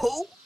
Who?